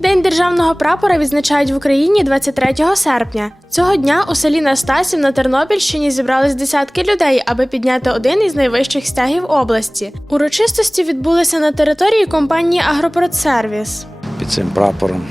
День державного прапора відзначають в Україні 23 серпня. Цього дня у селі Настасів на Тернопільщині зібрались десятки людей, аби підняти один із найвищих стягів області. Урочистості відбулися на території компанії Агропродсервіс. під цим прапором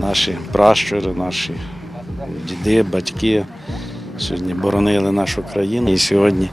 наші пращури, наші діди, батьки сьогодні боронили нашу країну. І сьогодні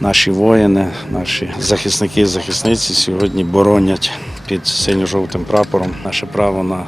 наші воїни, наші захисники і захисниці сьогодні боронять під синьо-жовтим прапором наше право на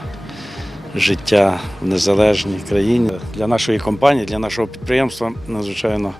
життя в незалежній країні. Для нашої компанії, для нашого підприємства, надзвичайно,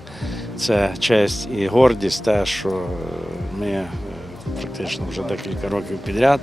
це честь і гордість, те, що ми е, практично вже декілька років підряд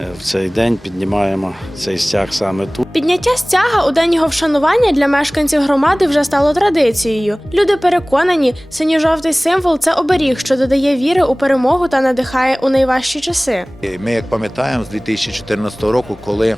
е, в цей день піднімаємо цей стяг саме тут. Підняття стяга у день його вшанування для мешканців громади вже стало традицією. Люди переконані, синьо-жовтий символ це оберіг, що додає віри у перемогу та надихає у найважчі часи. Ми, як пам'ятаємо, з 2014 року, коли е,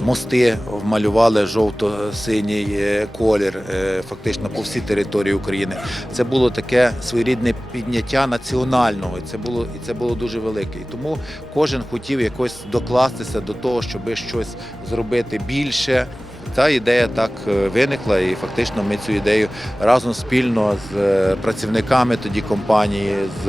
мости вмалювали жовто-синій е, колір е, фактично по всій території України, це було таке своєрідне підняття національного, це було і це було дуже велике. І тому кожен хотів якось докластися до того, щоб щось зробити більше. Та ідея так е, виникла, і фактично ми цю ідею разом спільно з е, працівниками тоді компанії, з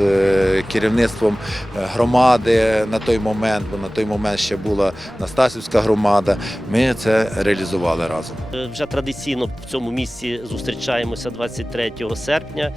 е, керівництвом громади на той момент, бо на той момент ще була Настасівська громада. Ми це реалізували разом. Вже традиційно в цьому місці зустрічаємося 23 серпня,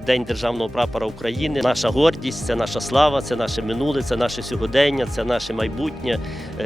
в День державного прапора України. Наша гордість, це наша слава, це наше минуле, це наше сьогодення, це наше майбутнє.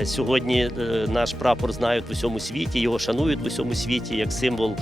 Сьогодні наш прапор знають в усьому світі, його шанують в усьому світі як символ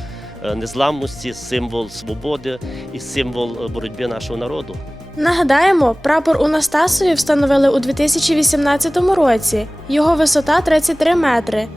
е, незламності, символ свободи і символ е, боротьби нашого народу. Нагадаємо, прапор у Настасові встановили у 2018 році. Його висота 33 метри.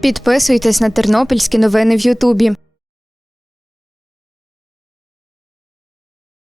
Підписуйтесь на тернопільські новини в Ютубі.